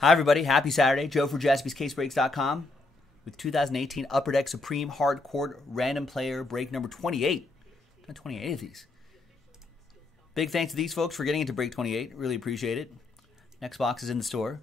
Hi, everybody. Happy Saturday. Joe for jaspyscasebreaks.com with 2018 Upper Deck Supreme Hard Court Random Player Break number 28. Done 28 of these. Big thanks to these folks for getting into Break 28. Really appreciate it. Next box is in the store.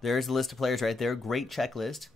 There's the list of players right there. Great checklist.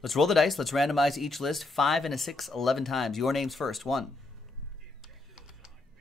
Let's roll the dice. Let's randomize each list 5 and a 6, 11 times. Your names first. 1,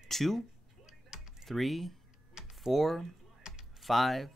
2, 3, 4, five,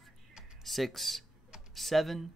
six, seven,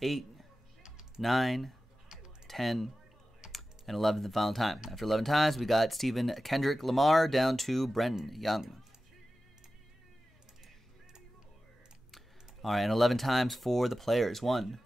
eight, nine, ten, and 11 the final time. After 11 times, we got Stephen Kendrick Lamar down to Brenton Young. All right, and 11 times for the players. One,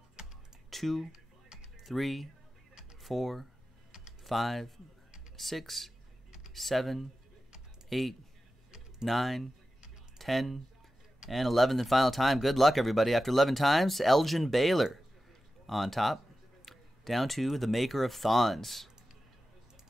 two, three, four, five, six, seven, eight, nine, ten, and 11th and final time. Good luck, everybody. After 11 times, Elgin Baylor on top. Down to the maker of Thons.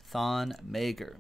Thon Maker.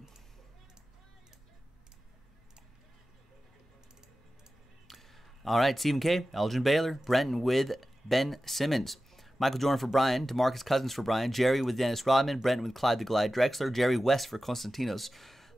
All right, Stephen K. Elgin Baylor. Brenton with Ben Simmons. Michael Jordan for Brian. DeMarcus Cousins for Brian. Jerry with Dennis Rodman. Brenton with Clyde the Glide Drexler. Jerry West for Constantinos.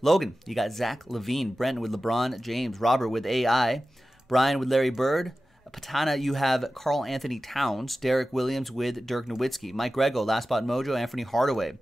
Logan, you got Zach LaVine. Brenton with LeBron James. Robert with AI. Brian with Larry Bird. Uh, Patana, you have Karl Anthony Towns. Derek Williams with Dirk Nowitzki. Mike Grego, Last Spot Mojo. Anfernee Hardaway.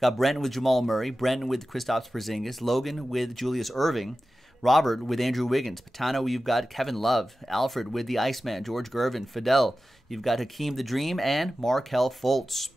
Got Brenton with Jamal Murray. Brenton with Kristaps Porzingis. Logan with Julius Erving, Robert with Andrew Wiggins. Patano, you've got Kevin Love. Alfred with the Iceman. George Gervin. Fidel, you've got Hakeem the Dream. And Markelle Fultz.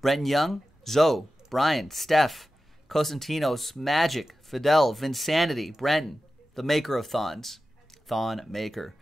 Brenton Young. Zoe. Brian. Steph. Costantinos. Magic. Fidel. Vinsanity. Brenton. The maker of Thons. Thon Maker.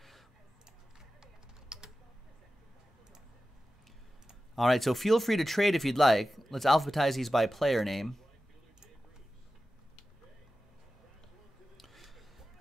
All right, so feel free to trade if you'd like. Let's alphabetize these by player name.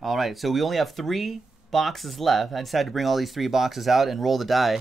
All right, so we only have three boxes left. I decided to bring all these three boxes out and roll the die.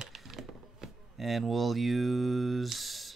And we'll use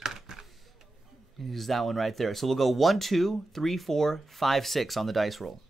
use that one right there. So we'll go one, two, three, four, five, six on the dice roll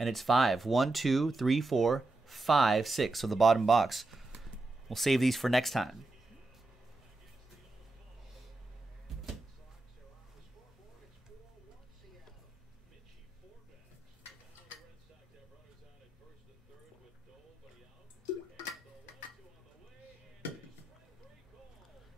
and it's five. One, two, three, four, five, six. So the bottom box. We'll save these for next time.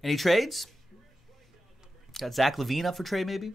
Any trades? Got Zach LaVine up for trade, maybe?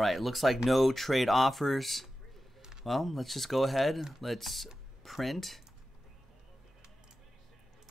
right, looks like no trade offers. Well, let's just go ahead. Let's print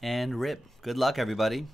and rip. Good luck, everybody.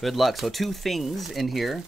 Good luck. So two things in here.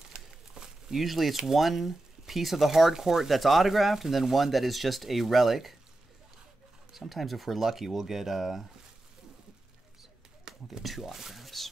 Usually it's one piece of the hard court that's autographed and then one that is just a relic. Sometimes if we're lucky, we'll get uh, we'll get two autographs.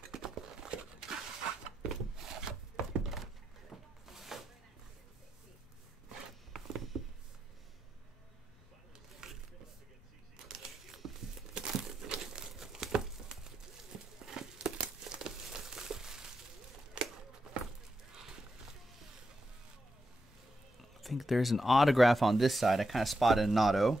Think there's an autograph on this side. I kind of spotted an auto.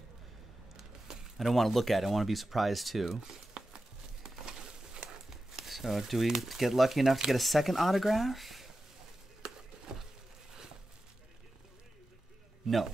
I don't want to look at it. I want to be surprised too. So do we get lucky enough to get a second autograph? No.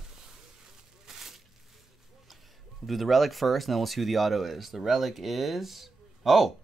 We'll do the relic first, and then we'll see who the auto is. The relic is... Oh!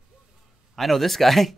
I know this guy.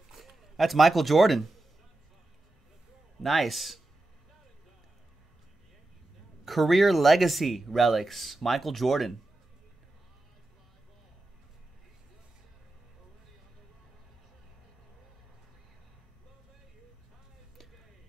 That's Michael Jordan. Nice. Career legacy relics. Michael Jordan.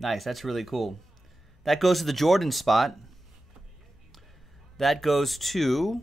Nice. That's really cool. That goes to the Jordan spot. That goes to.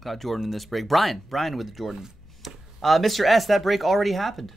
Got Jordan in this break. Brian. Brian with Jordan. Uh, Mr. S, that break already happened.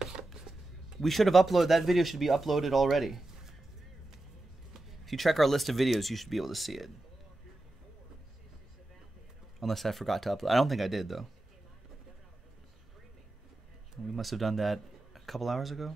We should have uploaded. That video should be uploaded already. If you check our list of videos, you should be able to see it. Unless I forgot to upload. I don't think I did, though. We must have done that a couple hours ago.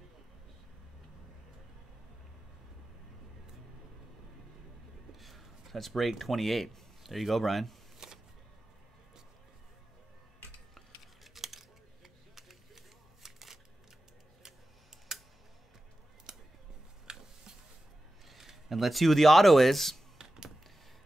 That's break 28. There you go, Brian. And let's see who the auto is.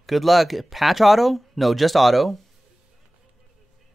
Good luck. Patch auto? No, just auto.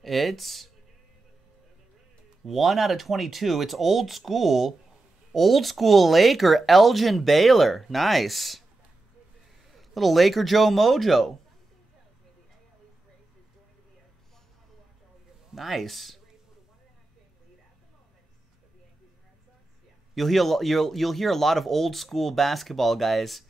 It's 1 out of 22. It's old school. Old school Laker, Elgin Baylor. Nice. Little Laker Joe Mojo. Nice. You'll hear you'll you'll hear a lot of old school basketball guys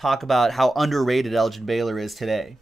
talk about how underrated Elgin Baylor is today.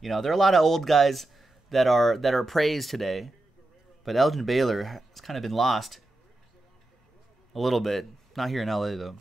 You know, there are a lot of old guys that are that are praised today, but Elgin Baylor has kind of been lost a little bit. Not here in LA though.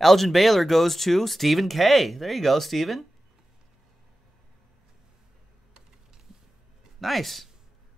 Elgin Baylor goes to Stephen K. There you go, Stephen. Nice.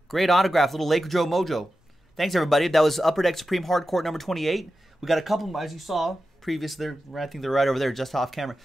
Great autograph, little Laker Joe Mojo. Thanks, everybody. That was Upper Deck Supreme Hardcourt number 28. We got a couple, as you saw previous, there. I think they're right over there, just off camera.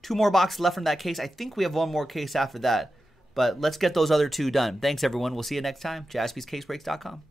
Two more boxes left from that case. I think we have one more case after that. But let's get those other two done. Thanks, everyone. We'll see you next time. JaspysCaseBreaks.com.